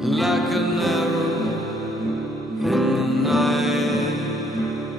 like an arrow in the night,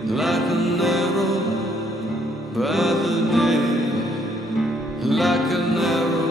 like an arrow by the day, like an arrow.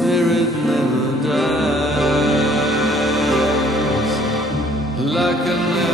spirit never dies. Like a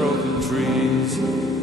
broken trees.